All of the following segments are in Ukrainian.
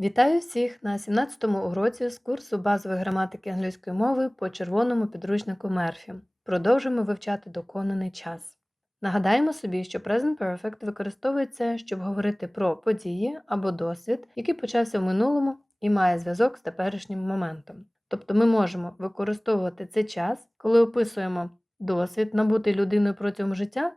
Вітаю всіх на 17-му уроці з курсу базової граматики англійської мови по червоному підручнику Мерфі. Продовжуємо вивчати доконаний час. Нагадаємо собі, що Present Perfect використовується, щоб говорити про події або досвід, який почався в минулому і має зв'язок з теперішнім моментом. Тобто ми можемо використовувати цей час, коли описуємо досвід, набутий людиною протягом життя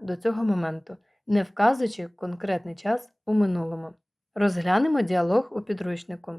до цього моменту, не вказуючи конкретний час у минулому. Розглянемо діалог у підручнику.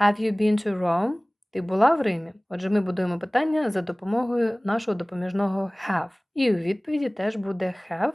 Have you been to Rome? Ти була в Римі? Отже, ми будуємо питання за допомогою нашого допоміжного have. І у відповіді теж буде have.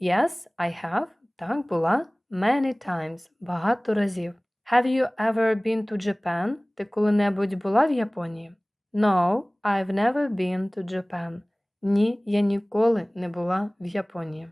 Yes, I have. Так, була. Many times. Багато разів. Have you ever been to Japan? Ти коли-небудь була в Японії? No, I've never been to Japan. Ні, я ніколи не була в Японії.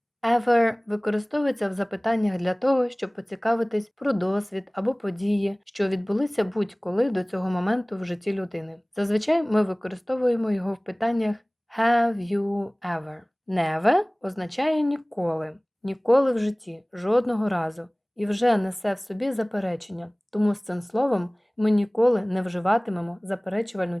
Ever використовується в запитаннях для того, щоб поцікавитись про досвід або події, що відбулися будь-коли до цього моменту в житті людини. Зазвичай ми використовуємо його в питаннях have you ever. Never означає ніколи, ніколи в житті, жодного разу, і вже несе в собі заперечення, тому з цим словом ми ніколи не вживатимемо заперечувальну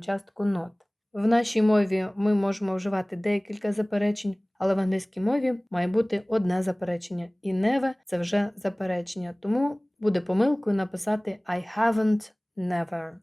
частку not. В нашій мові ми можемо вживати декілька заперечень, але в англійській мові має бути одне заперечення, і never – це вже заперечення, тому буде помилкою написати I haven't never.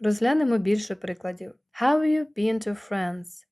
Розглянемо більше прикладів. Have you been to France?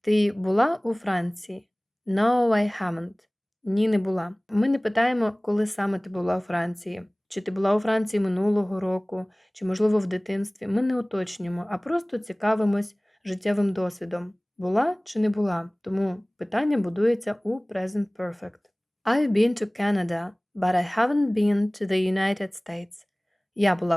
Ти була у Франції? No, I haven't. Ні, не була. Ми не питаємо, коли саме ти була у Франції. Чи ти була у Франції минулого року, чи, можливо, в дитинстві. Ми не уточнюємо, а просто цікавимось життєвим досвідом. Була чи не була? Тому питання будується у Present Perfect. I've been to Canada, but I haven't been to the United States. Я була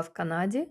в Канаді,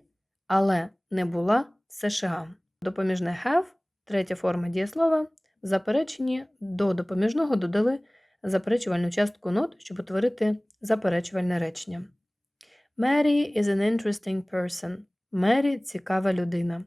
але не була в США. Допоміжне have, третя форма дієслова, в запереченні до допоміжного додали заперечувальну частку not, щоб утворити заперечувальне речення. Mary is an interesting person. Мері цікава людина.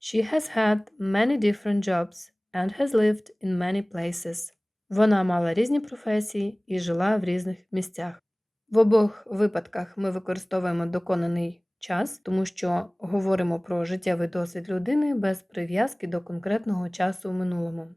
She has had many different jobs and has lived in many places. Вона мала різні професії і жила в різних місцях. В обох випадках ми використовуємо доконаний час, тому що говоримо про життєвий досвід людини без прив'язки до конкретного часу в минулому.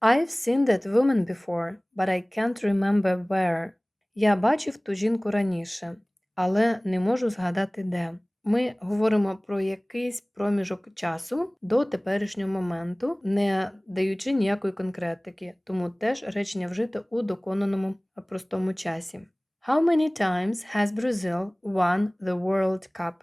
I've seen that woman before, but I can't remember where. Я бачив ту жінку раніше, але не можу згадати де. Ми говоримо про якийсь проміжок часу до теперішнього моменту, не даючи ніякої конкретики, тому теж речення вжите у доконаному простому часі. How many times has Brazil won the World Cup?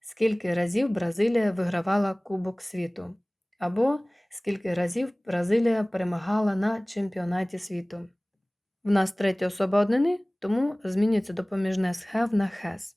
Скільки разів Бразилія вигравала Кубок світу? Або скільки разів Бразилія перемагала на чемпіонаті світу? В нас третя особа однини, тому змінюється допоміжне з have на has.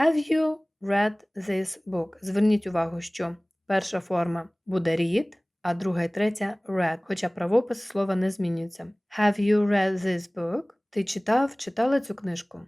Have you read this book? Зверніть увагу, що перша форма буде read, а друга і третя read, хоча правопис слова не змінюється. Have you read this book? Ти читав, читала цю книжку?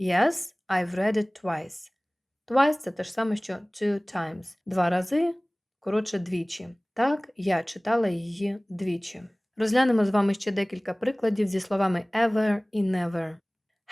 Yes, I've read it twice. Twice це те ж саме, що two times. Два рази, коротше, двічі. Так, я читала її двічі. Розглянемо з вами ще декілька прикладів зі словами ever і never.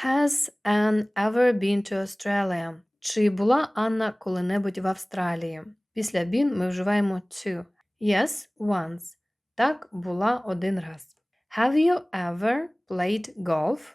Has Anne ever been to Australia? Чи була Анна коли-небудь в Австралії? Після been ми вживаємо to. Yes, once. Так, була один раз. Have you ever played golf?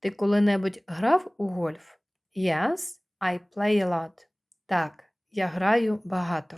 Ти коли-небудь грав у гольф? Yes, I play a lot. Так, я граю багато.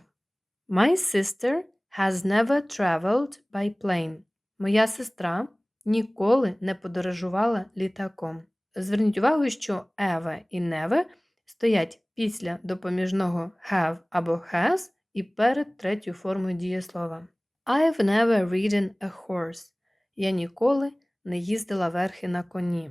My sister has never traveled by plane. Моя сестра ніколи не подорожувала літаком. Зверніть увагу, що ever і never стоять після допоміжного have або has і перед третьою формою дієслова. I've never ridden a horse. Я ніколи не їздила верхи на коні.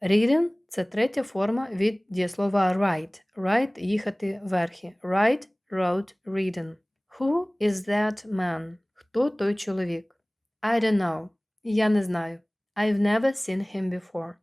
Ridden – це третя форма від дієслова ride. Ride – їхати верхи. Ride, rode, ridden. Who is that man? Хто той чоловік? I don't know. Я не знаю. I've never seen him before.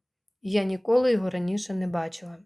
Я ніколи його раніше не бачила.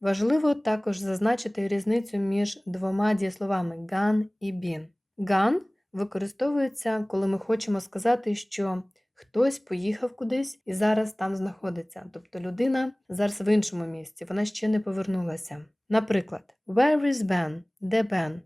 Важливо також зазначити різницю між двома дієсловами gone і been. Gone використовується, коли ми хочемо сказати, що хтось поїхав кудись і зараз там знаходиться. Тобто людина зараз в іншому місці, вона ще не повернулася. Наприклад, Where is Ben? Де Бен?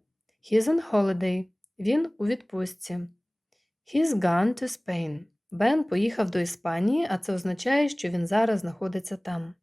He's on holiday. Він у відпустці. He's gone to Spain. Бен поїхав до Іспанії, а це означає, що він зараз знаходиться там.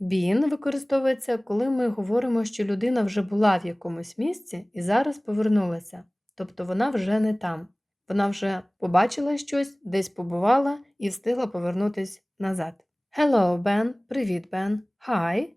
Been використовується, коли ми говоримо, що людина вже була в якомусь місці і зараз повернулася, тобто вона вже не там. Вона вже побачила щось, десь побувала і встигла повернутись назад. Hello, Ben. Привіт, Бен. Hi.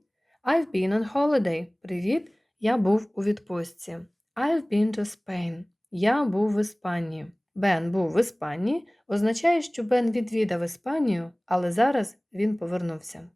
I've been on holiday. Привіт. Я був у відпустці. I've been to Spain. Я був в Іспанії. Бен був в Іспанії означає, що Бен відвідав Іспанію, але зараз він повернувся.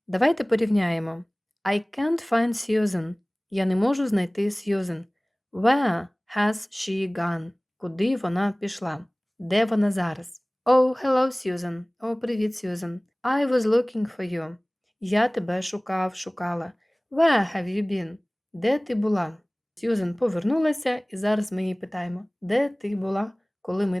Давайте порівняємо. I can't find Susan. Я не можу знайти Susan. Where has she gone? Куди вона пішла? Де вона зараз? Oh, hello, Susan. О, привіт, Сьюзен. I was looking for you. Я тебе шукав, шукала. Where have you been? Де ти була? Сьюзен повернулася, і зараз ми її питаємо, де ти була, коли ми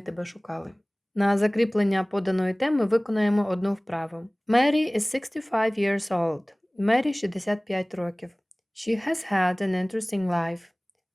тебе шукали. На закріплення поданої теми виконаємо одну вправу. Mary is 65 years old. Мері 65 років. She has had an interesting life.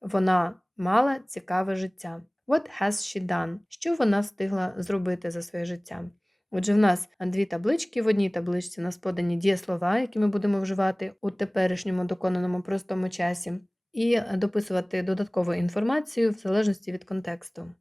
Вона мала цікаве життя. What has she done? Що вона встигла зробити за своє життя? Отже, в нас дві таблички. В одній табличці у нас подані дієслова, які ми будемо вживати у теперішньому доконаному простому часі, і дописувати додаткову інформацію в залежності від контексту.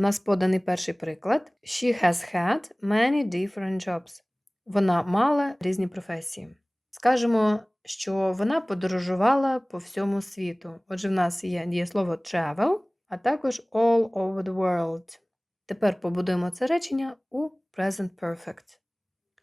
У нас поданий перший приклад. She has had many different jobs. Вона мала різні професії. Скажемо, що вона подорожувала по всьому світу. Отже, в нас є дієслово travel, а також all over the world. Тепер побудуємо це речення у present perfect.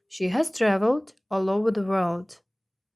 She has traveled all over the world.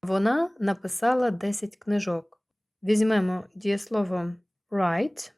Вона написала 10 книжок. Візьмемо дієслово write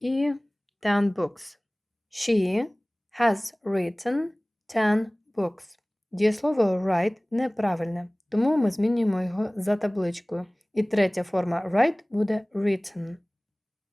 і 10 books. She has written 10 books. Дієслово write неправильне, тому ми змінюємо його за табличкою. І третя форма write буде written.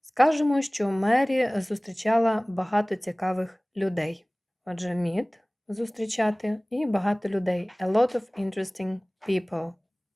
Скажемо, що Мері зустрічала багато цікавих людей. Отже, meet – зустрічати і багато людей. A lot of interesting people.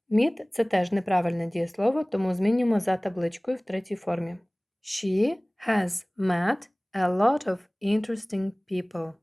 Meet – це теж неправильне дієслово, тому змінюємо за табличкою в третій формі. She has met a lot of interesting people.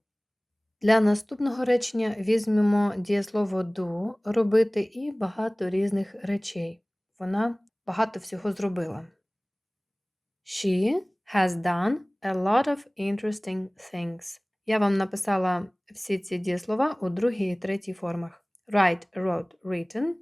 Для наступного речення візьмемо дієслово do робити і багато різних речей. Вона багато всього зробила. She has done a lot of interesting things. Я вам написала всі ці дієслова у другій і третій формах. Write, wrote, written.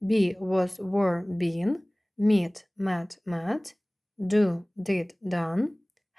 Be, was, were, been. Meet, met, met. Do, did, done.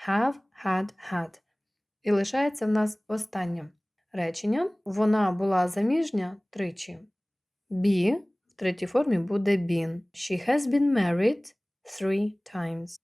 Have, had, had. І лишається в нас останнє речення. Вона була заміжня тричі. Be в третій формі буде been. She has been married three times.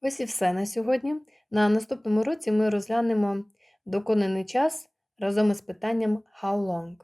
Ось і все на сьогодні. На наступному році ми розглянемо доконаний час разом із питанням how long.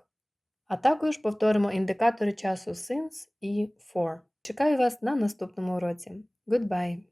А також повторимо індикатори часу since і for. Чекаю вас на наступному уроці. Goodbye!